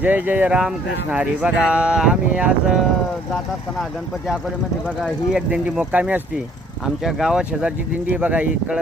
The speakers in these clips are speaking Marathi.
जय जय राम कृष्ण हरी बघा. आम्ही आज जात असताना गणपती अकोल्यामध्ये बघा ही एक दिंडी मोकामी असते. आमच्या गावात शेजारची दिंडी बघा ही कळ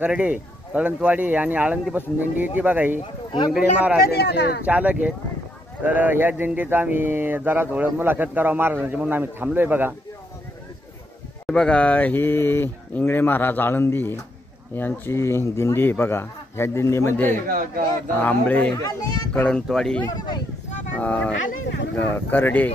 करडे कळंतवाडी आणि आळंदीपासून दिंडी येते बघा ही. इंगळे महाराजांचे चालक आहेत. तर ह्या दिंडीचा आम्ही जरा थोडं मुलाखत करावं महाराजांची म्हणून आम्ही थांबलोय बघा. हे बघा ही इंगळे महाराज आळंदी. यांची दिंडी आहे बघा. ह्या दिंडीमध्ये आंबळे कळंतवाडी करडे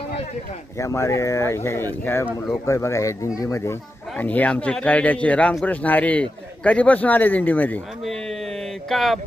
ह्या मारे हे ह्या लोक आहे बघा ह्या दिंडीमध्ये. आणि हे आमचे करड्याचे रामकृष्ण हरी कधीपासून आले दिंडीमध्ये?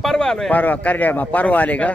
परवा परवा करड्या परवा आले का?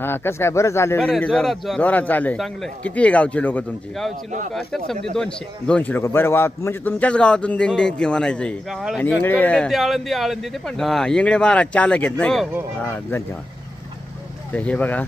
हा कसं काय बरं, दिंडी जोरात, जोरात. जोरात चालले चांगलं आहे. किती आहे गावचे लोक तुमची गावची लोक असतात समजे दोनशे दोनशे लोक बरं वा म्हणजे तुमच्याच गावातून दिंडी ती म्हणायचं आहे. आळंदी आणि ते इंगळे आळंदी आळंदी ते हा इंगळे महाराज चालक आहेत नाही हो, का? हो. हा धन्यवाद तर हे बघा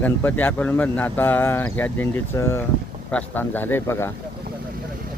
गणपती अकोल्यामधनं आता ह्या दिंडीचं प्रस्थान झालंय बघा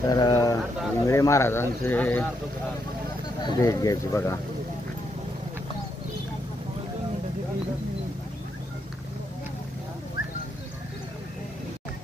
तर अं, इंगळे महाराजांचे भेट घ्यायची बघा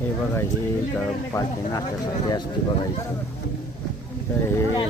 हे बघा हे पाठी पालखी नाश्त्यासाठी असते बघा इथं. तर हे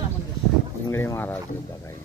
इंगळे महाराज बघा हे.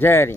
जय हरी.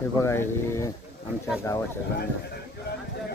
हे बघा हे आमच्या गावाच्या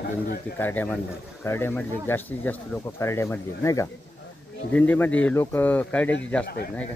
दिंडी ती करड्यामधनं करड्यामधले जास्तीत जास्त लोक करड्यामध्ये आहेत, नाही का? दिंडीमध्ये लोक करड्याची जास्त आहेत नाही का?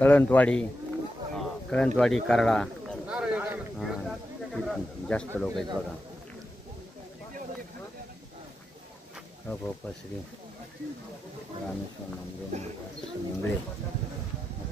कळंतवाडी कळंतवाडी करडा. हां जास्त लोक आहेत बघा. श्री पसरी. रामेश्वर नामदेव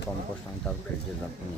कॉम्पोस्ट आणि तालुक्याचे दाखवून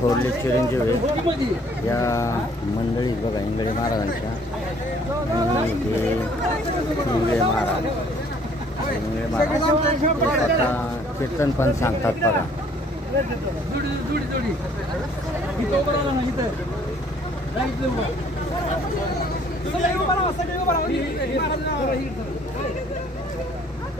थोरले चिरंजीव आहे या मंडळीत बघा इंगळे महाराजांच्या आणि इंगळे महाराज. इंगळे महाराज. हे कीर्तन पण सांगतात बघा.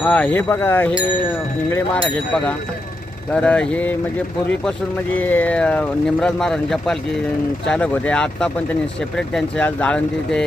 हा हे बघा हे इंगळे महाराज आहेत बघा. तर हे म्हणजे पूर्वीपासून म्हणजे निमराज महाराजांच्या पालखी चालक होते. आत्ता पण त्यांनी सेपरेट त्यांचे आज आळंदी ते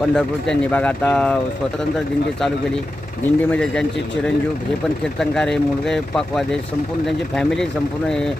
पंढरपूर त्यांनी बघा आता स्वतंत्र दिंडी चालू केली. दिंडीमध्ये त्यांचे चिरंजीव हे पण कीर्तनकार आहे मुलगे पाकवाद संपूर्ण त्यांची फॅमिली संपूर्ण हे,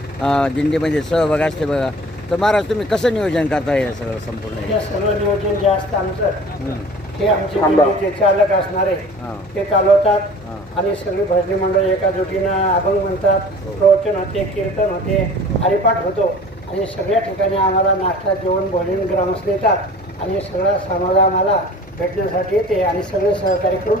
दिंडीमध्ये सहभाग असते बघा. तर महाराज तुम्ही कसं नियोजन करता हे सगळं संपूर्ण? सर्व नियोजन जे असतं आमचं हं. हे आमचे दिल्लीचे चालक असणारे हां. ते चालवतात हां. आणि सगळी भजनी मंडळ एका जोटीनं अभंग म्हणतात प्रवचन होते कीर्तन होते हरिपाठ होतो. आणि सगळ्या ठिकाणी आम्हाला नाश्ता जेवण भोजन ग्रामस्थ देतात. आणि सगळा समाज आम्हाला भेटण्यासाठी येते आणि सगळे सहकार्य करून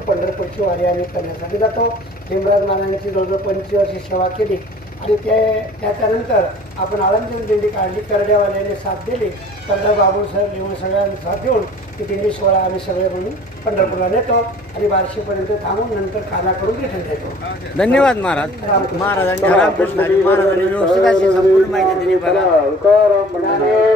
पंढरपूरची वारी आम्ही करण्यासाठी जातो. भीमराज महाराजांची जवळजवळ पंचवीस वर्षी सेवा केली. आणि ते त्याच्यानंतर आपण आळंदी दिंडी काढली करड्यावाल्याने साथ दिली. कर्जा बाबू सर येऊन सगळ्यांनी साथ देऊन ती दिंडी सोहळा आम्ही सगळे म्हणून पंढरपूरला नेतो आणि बार्शीपर्यंत थांबून नंतर काना करून रिटर्न देतो धन्यवाद महाराज. महाराजांनी महाराजांनी व्यवस्थित अशी संपूर्ण माहिती दिली बघा.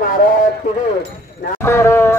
महाराज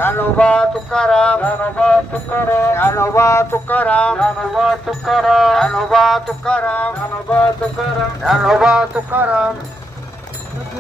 ज्ञानोबा तुकाराम. ज्ञानोबा तुकाराम. ज्ञानोबा तुकाराम. ज्ञानोबा तुकाराम. ज्ञानोबा तुकाराम. ज्ञानोबा तुकाराम. ज्ञानोबा तुकाराम.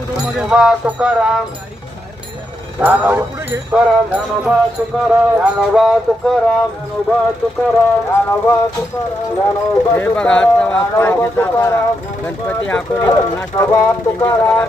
ज्ञानोबा तुकाराम. तुकाराम ज्ञानोबा तुकाराम ज्ञानोबा तुकाराम ज्ञानोबा तुकाराम ज्ञानोबा तुकाराम ज्ञानोबा तुकाराम गणपती अकोले ज्ञानोबा तुकाराम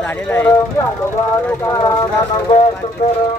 झालेला आहे ज्ञानोबा तुकाराम ज्ञानोबा तुकाराम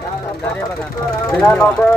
ज्ञानोबा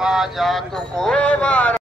माझ्या तुकोबा